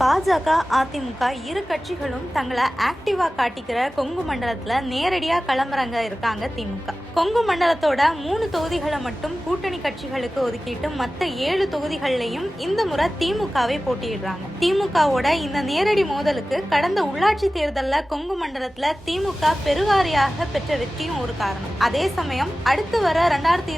பாஜக அதிமுக இரு கட்சிகளும் தங்களை ஆக்டிவா காட்டிக்கிற கொங்கு மண்டலத்துல நேரடியா களமிறங்க இருக்காங்க திமுக. கொங்கு மண்டலத்தோட மூணு தொகுதிகளை மட்டும் கூட்டணி கட்சிகளுக்கு ஒதுக்கிட்டு மத்த ஏழு தொகுதிகள்லயும் இந்த முறை திமுகவை போட்டியிடுறாங்க. திமுகவோட இந்த நேரடி மோதலுக்கு கடந்த உள்ளாட்சி தேர்தல்ல கொங்கு மண்டலத்துல திமுக பெருவாரியாக பெற்ற வெற்றியும் ஒரு காரணம். அதே சமயம் அடுத்து வர ரெண்டாயிரத்தி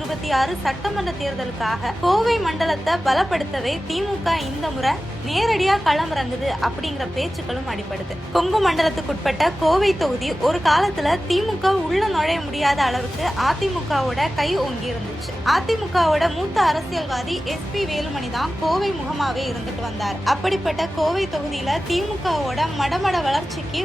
இருபத்தி ஆறு சட்டமன்ற தேர்தலுக்காக கோவை மண்டலத்தை பலப்படுத்தவே திமுக இந்த முறை நேரடியா களமிறங்குது அப்படிங்கிற பேச்சுக்களும் அடிப்படுது கொங்கு மண்டலத்துக்குட்பட்ட கோவை தொகுதி ஒரு காலத்துல திமுக உள்ள நுழைய முடியாத அளவுக்கு அதிமுகவோட கை ஓங்கி இருந்துச்சு. அதிமுகவோட மூத்த அரசியல்வாதி எஸ் பி வேலுமணி தான் கோவை முகமாவே இருந்துட்டு வந்தார். அப்படிப்பட்ட கோவை தொகுதியில திமுகவோட மடமட வளர்ச்சிக்கு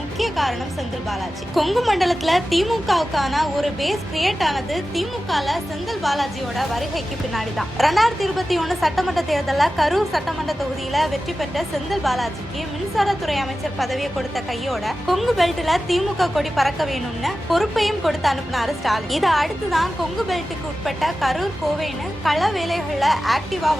முக்கிய காரணம் செந்தில் பாலாஜி. கொங்கு மண்டலத்துல திமுகவுக்கான ஒரு பேஸ் கிரியேட் ஆனது திமுகல செந்தில் பாலாஜியோட வருகைக்கு பின்னாடி தான் ரெண்டாயிரத்தி இருபத்தி ஒன்னு சட்டமன்ற தேர்தலில் கரூர் சட்டமன்ற தொகுதியில வெற்றி பெற்ற செந்தில் பாலாஜிக்கு மின்சாரத்துறை அமைச்சர் பதவியை கொடுத்த கையோட கொங்கு பெல்ட்ல திமுக கொடி பறக்க வேணும்னு பொறுப்பையும் கொடுத்து அனுப்பினாரு ஸ்டாலின். இதை அடுத்துதான் கொங்கு பெல்ட்டுக்கு உட்பட்ட கரூர் கோவைன்னு கள வேலைகள்ல ஆக்டிவா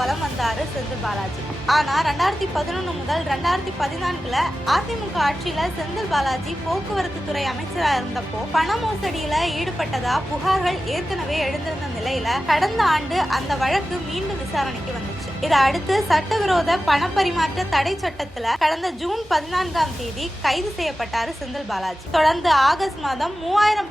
வலம் வந்தாரு செந்தில் பாலாஜி. ஆனா ரெண்டாயிரத்தி பதினொன்று முதல் ரெண்டாயிரத்தி பதினான்குல அதிமுக ஆட்சியில செந்தில் பாலாஜி போக்குவரத்து துறை அமைச்சரா இருந்தப்போ பண மோசடியில ஈடுபட்டதா புகார்கள் ஏற்கனவே எழுந்திருந்த நிலையில கடந்த ஆண்டு அந்த வழக்கு மீண்டும் விசாரணைக்கு வந்துச்சு. இதை அடுத்து சட்டவிரோத பணப்பரிமாற்ற தடை சட்டத்துல கடந்த ஜூன் பதினான்காம் தேதி கைது செய்யப்பட்டாரு செந்தில் பாலாஜி. தொடர்ந்து ஆகஸ்ட் மாதம் மூவாயிரம்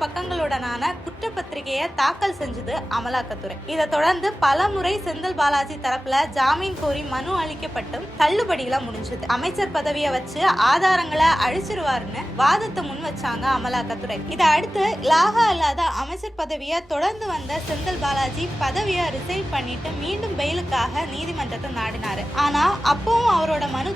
பக்கங்களுடனான குற்றப்பத்திரிகையை தாக்கல் செஞ்சது அமலாக்கத்துறை. இதை தொடர்ந்து பல முறை செந்தில் பாலாஜி தரப்புல ஜாமீன் கோரி மனு அளிக்கப்பட்டும் தள்ளுபடியில முடிஞ்சது. அமைச்சர் பதவியை வச்சு ஆதாரங்களை அழிச்சிருவாருன்னு வாதத்தை முன் வச்சாங்க அமலாக்கத்துறை. இதை அடுத்து லாகா இல்லாத அமைச்சர் பதவியை தொடர்ந்து வந்த செந்தில் பாலாஜி பதவியை ரிசைன் பண்ணிட்டு மீண்டும் பெயிலுக்காக நீதிமன்றத்தை நாடினாரு. ஆனா அப்பவும் அவரோட மனு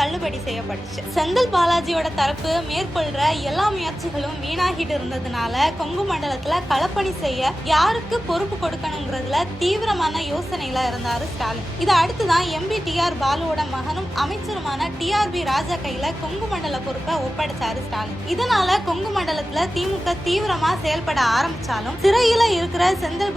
தள்ளுபடி செய்யப்பட்டுச்சு. செந்தில் பாலாஜியோட தரப்பு மேற்கொள்ற எல்லா முயற்சிகளும் வீணாகிட்டு இருந்ததுனால கொங்கு மண்டலத்துல களப்பணி செய்ய யாருக்கு பொறுப்பு கொடுக்கணுங்கிறதுல தீவிரமான யோசனையில இருந்தாரு ஸ்டாலின். இதை அடுத்துதான் எம்பி டி ஆர் பாலுவோட மகனும் அமைச்சருமான டி ஆர் பி ராஜா கையில கொங்கு மண்டல பொறுப்பை ஒப்படைச்சாரு ஸ்டாலின். இதனால கொங்கு மண்டலத்துல திமுக தீவிரமா செயல்பட ஆரம்பிச்சாலும் சிறையில இருக்கிற செந்தில்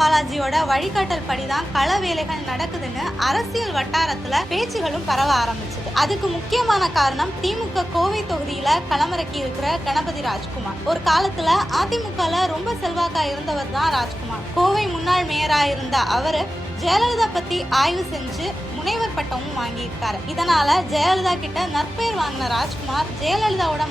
பாலாஜியோட வழிகாட்டல் படிதான் கள வேலைகள் நடக்குதுன்னு அரசியல் வட்டாரத்துல பேச்சுகளும் பரவ ஆரம்பிச்சது. அதுக்கு முக்கியமான காரணம் திமுக கோவை தொகுதியில களமிறக்கி இருக்கிற கணபதி ராஜ்குமார். ஒரு காலத்துல அதிமுக ரொம்ப செல்வாக்கா இருந்தவர் தான் ராஜ்குமார். கோவை முன்னாள் மேயரா இருந்த அவரு ஜெயலலிதா பத்தி ஆய்வு செஞ்சு முனைவர் பட்டமும் வாங்கியிருக்காரு. இதனால ஜெயலலிதா கிட்ட நற்பெயர் வாங்கின ராஜ்குமார் ஜெயலலிதாவோட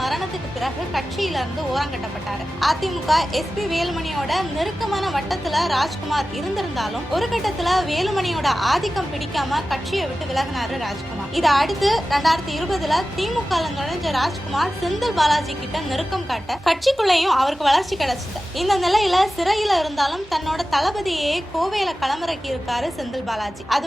மரணத்துக்கு பிறகு கட்சியில இருந்து ஓரங்கட்டப்பட்டாரு அதிமுக எஸ்பி வேலுமணியோட நெருக்கமான வட்டத்துல ராஜ்குமார் இருந்திருந்தாலும் ஒரு கட்டத்துல வேலுமணியோட ஆதிக்கம் பிடிக்காம கட்சியை விட்டு விலகினாரு ராஜ்குமார். இதை அடுத்து ரெண்டாயிரத்தி இருபதுல திமுக நுழைஞ்ச ராஜ்குமார் செந்தில் பாலாஜி கிட்ட நெருக்கம் காட்ட கட்சிக்குள்ளேயும் அவருக்கு வளர்ச்சி கிடைச்சது. இந்த நிலையில சிறையில இருந்தாலும் தன்னோட தளபதியே கோவையில களமிறக்கி இருக்காரு செந்தில் பாலாஜி. அது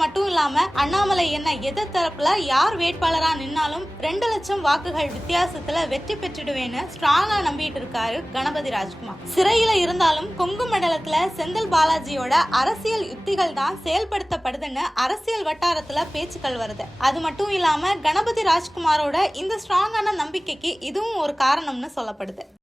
மட்டும் இல்லாம அண்ணாமலை என்ன எதிர் தரப்புல யார் வேட்பாளரா நின்னாலும் ரெண்டு லட்சம் வாக்குகள் வித்தியாசத்துல வெற்றி பெற்றுடுவேன்னு ஸ்ட்ராங்கா நம்பிட்டு இருக்காரு கணபதி ராஜ்குமார். சிறையில இருந்தாலும் கொங்கு மண்டலத்துல செந்தில் பாலாஜியோட அரசியல் யுக்திகள் தான் செயல்படுத்தப்படுதுன்னு அரசியல் வட்டாரத்துல பேச்சுக்கள் வருது. அது மட்டும் இல்லாம கணபதி ராஜ்குமாரோட இந்த ஸ்ட்ராங்கான நம்பிக்கைக்கு இதுவும் ஒரு காரணம்னு சொல்லப்படுது.